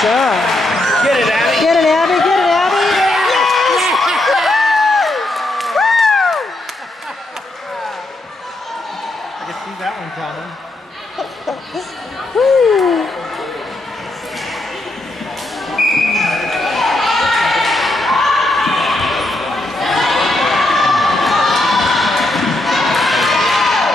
Tchau.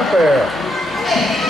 Abby,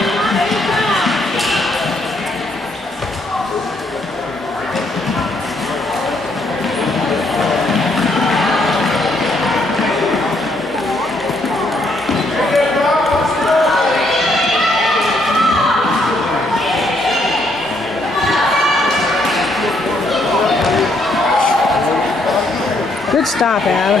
Good stop, Ab.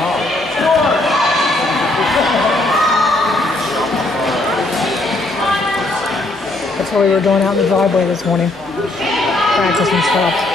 That's what we were doing out in the driveway this morning. Practicing stops.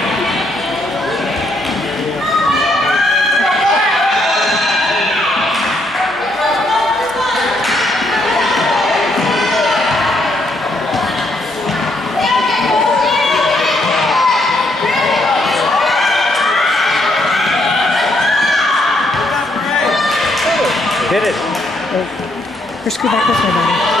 Scoot back buddy.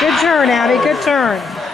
Good turn, Abby. Good turn.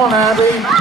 Leonardo, hein?